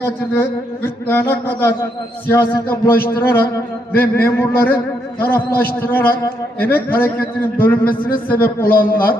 katili gırtlağına kadar siyasete bulaştırarak ve memurları taraflaştırarak emek hareketinin bölünmesine sebep olanlar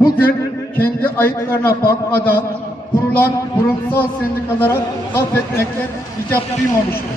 bugün kendi ayıplarına bakmadan kurulan kurumsal sendikalara laf etmekten icap duymamıştır.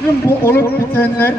Tüm bu olup bitenler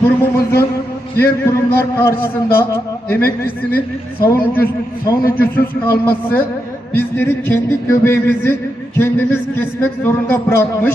kurumumuzun diğer kurumlar karşısında emeklisinin savunucu, savunucusuz kalması bizleri kendi göbeğimizi kendimiz kesmek zorunda bırakmış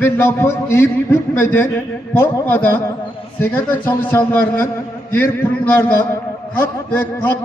ve lafı eğip bükmeden, korkmadan SGK çalışanlarının diğer kurumlarda kat ve kat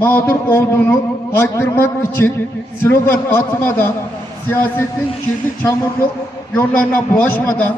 mağdur olduğunu haykırmak için slogan atmadan, siyasetin kirli çamurlu yollarına bulaşmadan,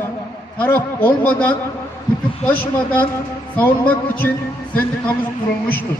taraf olmadan, kutuplaşmadan savunmak için sendikamız kurulmuştur.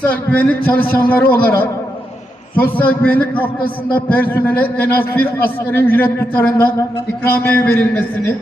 Sosyal güvenlik çalışanları olarak sosyal güvenlik haftasında personele en az bir asgari ücret tutarında ikramiye verilmesini,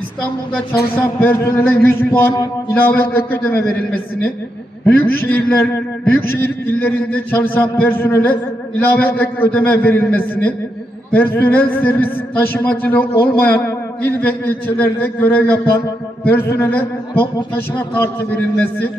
İstanbul'da çalışan personele 100 puan ilave ek ödeme verilmesini, büyük şehirler, büyük şehir illerinde çalışan personele ilave ek ödeme verilmesini, personel servis taşımacılığı olmayan il ve ilçelerde görev yapan personele toplu taşıma kartı verilmesi,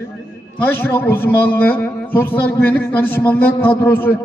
taşra uzmanlığı, sosyal güvenlik danışmanlığı kadrosu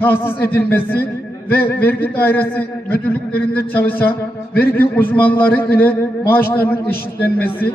tahsis edilmesi ve vergi dairesi müdürlüklerinde çalışan vergi uzmanları ile maaşlarının eşitlenmesi,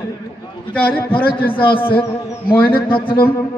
idari para cezası, muayene katılım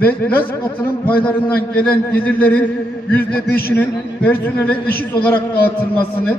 ve ilaç katılım paylarından gelen gelirlerin yüzde beşinin personele eşit olarak dağıtılmasını,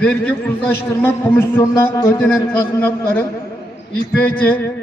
vergi uzlaştırma komisyonuna ödenen tazminatların İPC,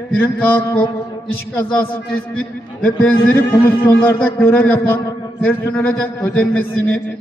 prim tahakkuk, iş kazası tespit ve benzeri komisyonlarda görev yapan personele de ödenmesini,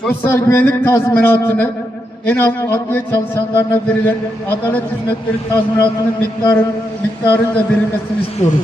sosyal güvenlik tazminatını en az adliye çalışanlarına verilen adalet hizmetleri tazminatının miktarı, miktarıyla verilmesini istiyoruz.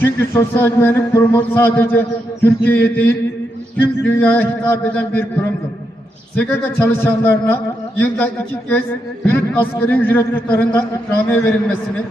Çünkü Sosyal Güvenlik Kurumu sadece Türkiye'ye değil tüm dünyaya hitap eden bir kurumdur. SGK çalışanlarına yılda iki kez brüt asgari ücret tutarında ikramiye verilmesini,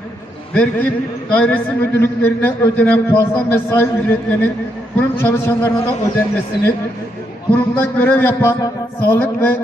vergi dairesi müdürlüklerine ödenen fazla mesai ücretlerinin kurum çalışanlarına da ödenmesini, kurumda görev yapan sağlık ve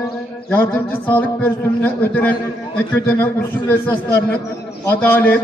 yardımcı sağlık personeline ödenen ek ödeme usul ve esaslarının adalet,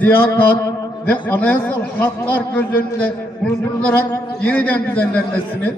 liyakat ve anayasal haklar göz önünde bulundurularak yeniden düzenlenmesini,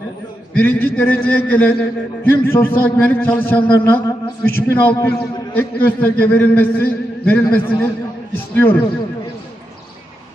birinci dereceye gelen tüm sosyal güvenlik çalışanlarına 3600 ek gösterge verilmesi verilmesini istiyoruz.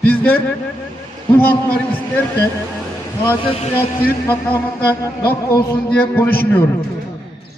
Bizler bu hakları isterken taze siyasi makamında laf olsun diye konuşmuyoruz.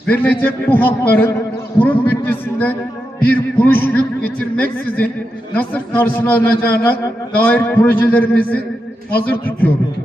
Verilecek bu hakların kurum bütçesinden bir kuruş yük getirmeksizin nasıl karşılanacağına dair projelerimizi hazır tutuyoruz.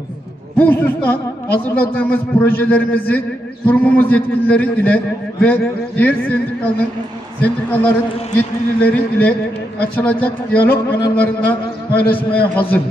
Bu hususta hazırladığımız projelerimizi kurumumuz yetkilileri ile ve diğer sendikanın, sendikaların yetkilileri ile açılacak diyalog kanallarında paylaşmaya hazırız.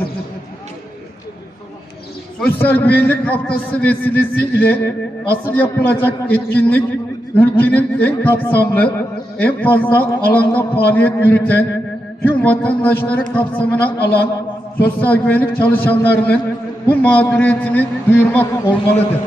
Sosyal Güvenlik Haftası vesilesi ile asıl yapılacak etkinlik ülkenin en kapsamlı, en fazla alanda faaliyet yürüten, tüm vatandaşları kapsamına alan sosyal güvenlik çalışanlarının bu mağduriyetini duyurmak olmalıdır.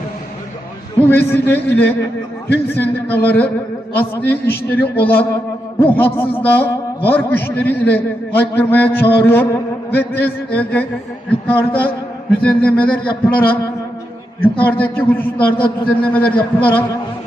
Bu vesile ile tüm sendikaları asli işleri olan bu haksızlığa var güçleri ile haykırmaya çağırıyor ve tez elde yukarıda düzenlemeler yapılarak yukarıdaki hususlarda düzenlemeler yapılarak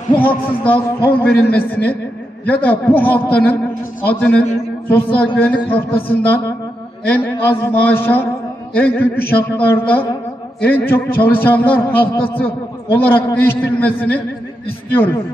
bu haksızlığa son verilmesini ya da bu haftanın adını sosyal güvenlik haftasından en az maaşa en kötü şartlarda en çok çalışanlar haftası olarak değiştirilmesini istiyoruz.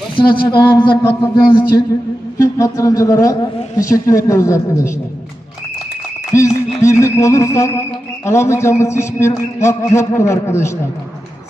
Basın açıklamamıza katıldığınız için tüm katılımcılara teşekkür ediyoruz arkadaşlar. Biz birlik olursak alamayacağımız hiçbir hak yoktur arkadaşlar.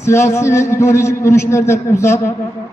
Siyasi ve ideolojik görüşlerden uzak,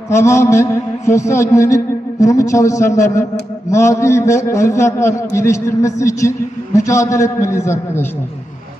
tamamen sosyal güvenlik kurumu çalışanlarının mali ve özel haklarının iyileştirilmesi için mücadele etmeliyiz arkadaşlar.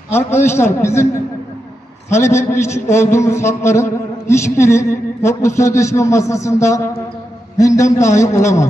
Arkadaşlar bizim talep etmiş olduğumuz hakların hiçbiri toplu sözleşme masasında gündem dahi olamaz.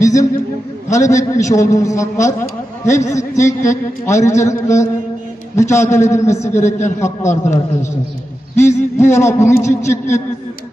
Bizim talep etmiş olduğumuz haklar hepsi tek tek ayrıcalıklı mücadele edilmesi gereken haklardır arkadaşlar. Biz bu yola bunun için çıktık.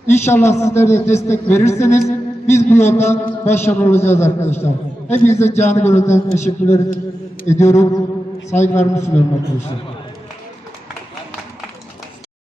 İnşallah sizler de destek verirseniz biz bu yolda başarılı olacağız arkadaşlar. Hepinize canı gönülden teşekkürler ediyorum. Saygılarımı sunuyorum arkadaşlar.